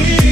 I